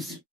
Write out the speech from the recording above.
peace.